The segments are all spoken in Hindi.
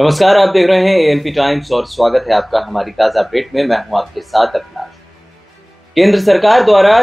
नमस्कार, आप देख रहे हैं एएनपी टाइम्स और स्वागत है आपका हमारी ताज़ा अपडेट में। मैं हूँ आपके साथ अविनाश। केंद्र सरकार द्वारा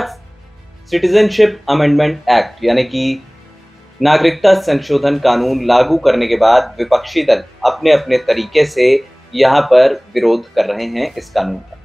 सिटीजनशिप अमेंडमेंट एक्ट यानी कि नागरिकता संशोधन कानून लागू करने के बाद विपक्षी दल अपने अपने तरीके से यहाँ पर विरोध कर रहे हैं इस कानून का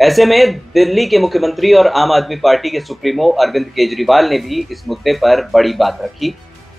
ऐसे में दिल्ली के मुख्यमंत्री और आम आदमी पार्टी के सुप्रीमो अरविंद केजरीवाल ने भी इस मुद्दे पर बड़ी बात रखी।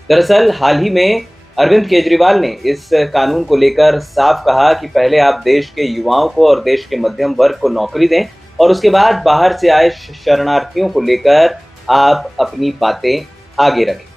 दरअसल हाल ही में अरविंद केजरीवाल ने इस कानून को लेकर साफ़ कहा कि पहले आप देश के युवाओं को और देश के मध्यम वर्ग को नौकरी दें और उसके बाद बाहर से आए शरणार्थियों को लेकर आप अपनी बातें आगे रखें।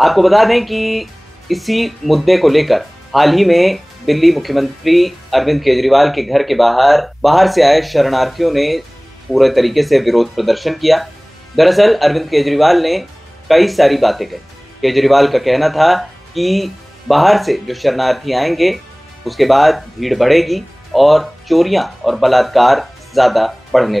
आपको बता दें कि इसी मुद्दे को लेकर हाल ही में दिल्ली मुख्यमंत्री अरविंद केजरीवाल के घर के बाहर बाहर से आए शरणार्थियों ने पूरे तरीके से विरोध प्रदर्शन किया। दरअसल, अरविंद केजरीवाल ने कई सारी बातें कही। केजरीवाल का कहना था कि बाहर से जो शरणार्थी आएँगे, उसके बाद भीड़ बढ़ेगी और चोरियाँ और बलात्कार ज़्यादा बढ़ने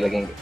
लगेंगे।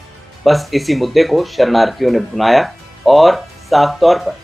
बस इसी मुद्दे को शरणार्थियों ने भुनाया और साफ़ तौर पर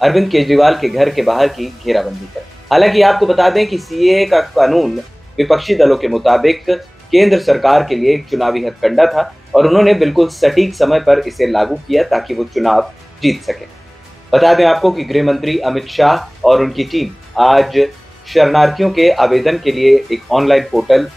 अरविंद केजरीवाल के घर के बाहर की घेराबंदी कर। हालाँकि आपको बता दें कि सीए का कानून विपक्षी दलों के मुताबिक केंद्र सरकार के लिए एक चुनावी हथकंडा था और उन्होंने बिल्कुल सटीक समय पर इसे लागू किया ताकि वो चुनाव जीत सके। बता दें आपको कि गृह मंत्री अमित शाह और उनकी टीम आज शरणार्थियों के आवेदन के लिए एक ऑनलाइन पोर्टल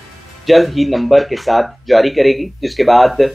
जल्द ही नंबर के साथ जारी करेगी, जिसके बाद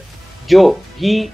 जो भी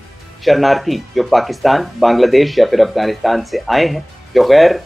शरणार्थी जो पाकिस्तान, बांग्लादेश या फिर अफ़गानिस्तान से आए हैं, जो गैर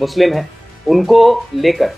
मुस्लिम हैं, उनको लेकर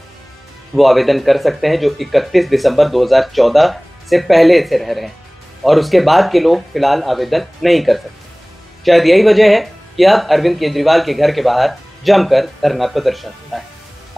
वो आवेदन कर सकते हैं, जो 31 दिसंबर 2014 से पहले से रह रहे हैं। और उसके बाद के लोग फ़िलहाल आवेदन नहीं कर सकते। शायद यही वजह है कि अब अरविंद केजरीवाल के घर के बाहर जमकर धरना प्रदर्शन होता है।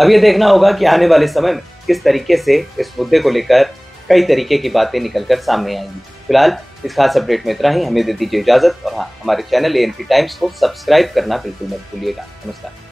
अब ये देखना होगा कि आने वाले समय में किस तरीके से इस मुद्दे को लेकर कई तरीके की बातें निकलकर सामने आएँगी। फ़िलहाल इस खास अपडेट में इतना ही। हमें दे दीजिए इजाज़त और हाँ हमारे चैनल ए टाइम्स को सब्सक्राइब करना बिल्कुल मत भूलिएगा। नमस्कार।